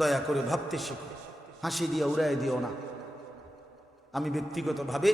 দয়া করে ভাবতে শেখো, হাসি দিয়ে উড়াই দিও না। আমি ব্যক্তিগতভাবে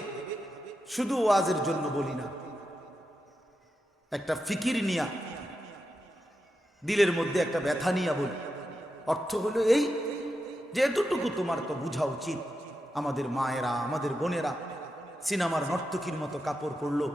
শুধু ওয়াজের জন্য বলি না, একটা ফিকির নিয়া, দিলের মধ্যে একটা ব্যথা নিয়া বলি। অর্থ হলো এই যে এতটুকু তোমার তো বোঝা উচিত। আমাদের মায়েরা, আমাদের বোনেরা সিনেমার নর্তকীর মতো কাপড় পরলো,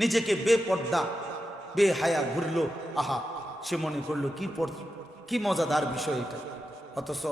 নিজেকে বেপর্দা, বেহায়া ঘুরলো। আহা, সে মনে করল, কি পড় কি মজাদার বিষয় এটা। অথচ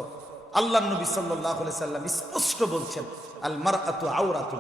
আল্লাহ নবী সাল্লাহ সাল্লাম স্পষ্ট বলছেন আল মার আতু আওরাতু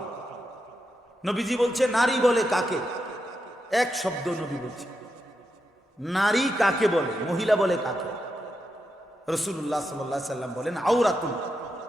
নবীজি বলছে, নারী বলে কাকে? এক শব্দ নবী বলছে। নারী কাকে বলে? মহিলা বলে কাকে? রসুল্লাহ সাল্লাহ সাল্লাম বলেন আওরাতুল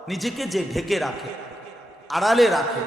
নিজেকে যে ঢেকে রাখে, আড়ালে রাখে,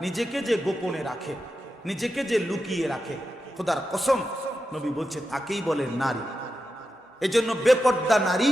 নিজেকে যে গোপনে রাখে, নিজেকে যে লুকিয়ে রাখে, খোদার কসম, নবী বলছে, তাকেই বলে নারী। এজন্য বেপর্দা নারী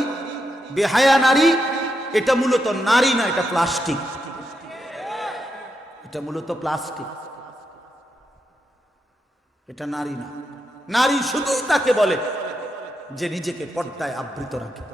বেহায়া নারী, এটা মূলত নারী না, এটা প্লাস্টিক। এটা মূলত প্লাস্টিক। এটা নারী না। নারী শুধুই তাকে বলে যে নিজেকে পর্দায় আবৃত রাখে।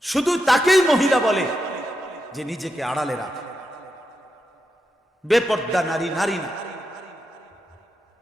শুধু তাকেই মহিলা বলে যে নিজেকে আড়ালে রাখে। বেপর্দা নারী নারী না।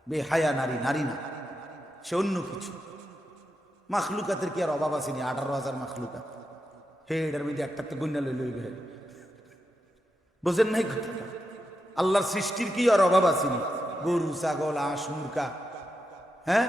বেহায়া নারী নারী না। সে অন্য কিছু। মাখলুকাতের কি আর অভাব আসেনি আঠারো হাজার মাখলুকাত। হে, এটার মধ্যে একটা তো গুন্ডা লই বোঝেন নাই আল্লাহর সৃষ্টির কি আর অভাব আসেনি গরু, ছাগল, আঁশ মুরকা হ্যাঁ?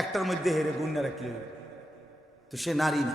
একটার মধ্যে হেরে গুন্ডা রাখলে তো সে নারী না।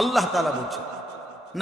আল্লাহ তালা বলছে,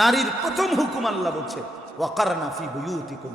নারীর প্রথম হুকুম আল্লাহ বলছে, ওয়াকারনা ফি বুয়ুতিকুম।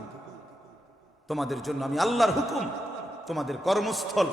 তোমাদের জন্য আমি আল্লাহর হুকুম, তোমাদের কর্মস্থল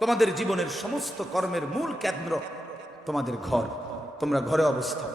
তোমাদের জীবনের সমস্ত কর্মের মূল কেন্দ্র তোমাদের ঘর। তোমরা ঘরে অবস্থান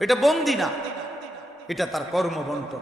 এটা বন্দি না। এটা তার কর্মবন্টন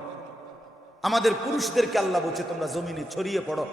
আমাদের পুরুষদেরকে আল্লাহ বলছে, তোমরা জমিনে ছড়িয়ে পড়ো।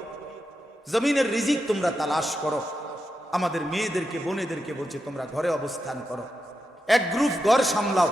জমিনের রিজিক তোমরা তালাশ করো। আমাদের মেয়েদেরকে, বোনেদেরকে বলছে, তোমরা ঘরে অবস্থান করো। এক গ্রুপ ঘর সামলাও,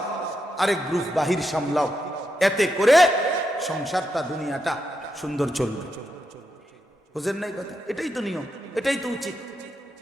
আরেক গ্রুপ বাহির সামলাও। এতে করে সংসারটা, দুনিয়াটা সুন্দর চলবে। বুঝেন নাই কথা। এটাই তো নিয়ম, এটাই তো উচিত।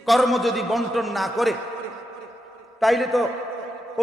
কর্ম যদি বন্টন না করে, তাইলে তো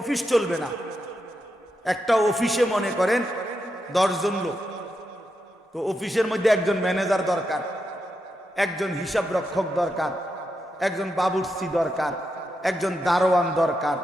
অফিস চলবে না। একটা অফিসে মনে করেন দশজন লোক, তো অফিসের মধ্যে একজন ম্যানেজার দরকার, একজন হিসাব রক্ষক দরকার, একজন বাবুর্চি দরকার, একজন দারোয়ান দরকার,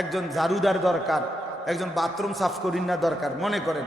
একজন ঝাড়ুদার দরকার, একজন বাথরুম সাফ করিনা দরকার, মনে করেন।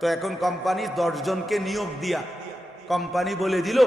তো এখন কোম্পানি দশজনকে নিয়োগ দিয়া কোম্পানি বলে দিল,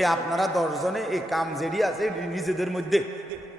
এ আপনারা দশজনে এই কাম যেডি আছে নিজেদের মধ্যে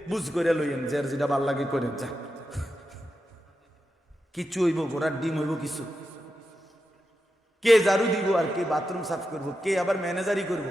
বুঝ করে লইয়েন, যে যেটা ভালো লাগে করেন যা কিছু হইব, ঘোড়ার ডিম হইব কিছু। কে ঝাড়ু দিব আর কে বাথরুম সাফ করব, কে আবার ম্যানেজারই করব?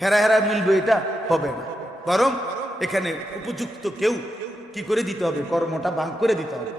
হেরা হেরা মিলবে এটা হবে না। বরং এখানে উপযুক্ত কেউ কি করে দিতে হবে? কর্মটা ভাগ করে দিতে হবে।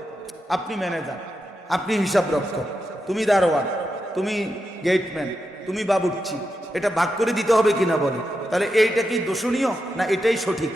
আপনি ম্যানেজার, আপনি হিসাব রক্ষক তুমি দারোয়ান। তুমি গেটম্যান তুমি বাবুর্চি, এটা ভাগ করে দিতে হবে কিনা বলে? তাহলে এইটা কি দোষণীয় না এটাই সঠিক?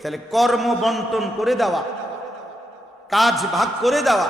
তাহলে কর্ম বন্টন করে দেওয়া, কাজ ভাগ করে দেওয়া,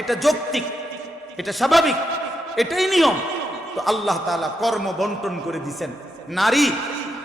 এটা যৌক্তিক, এটা স্বাভাবিক, এটাই নিয়ম। তো আল্লাহ তাআলা কর্ম বন্টন করে দিছেন। নারী,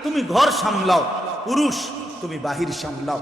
তুমি ঘর সামলাও, পুরুষ, তুমি বাহির সামলাও।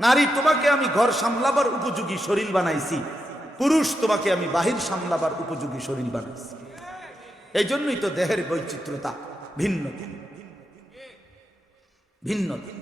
নারী, তোমাকে আমি ঘর সামলাবার উপযোগী শরীর বানাইছি। পুরুষ তোমাকে আমি বাহির সামলাবার উপযোগী শরীর বানাইছি। এই জন্যই তো দেহের বৈচিত্র্যতা ভিন্ন দিন ভিন্ন দিন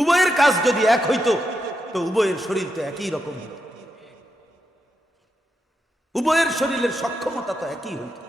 উভয়ের কাজ যদি এক হইতো, তো উভয়ের শরীর তো একই রকম হইত। উভয়ের শরীরের সক্ষমতা তো একই হইতো।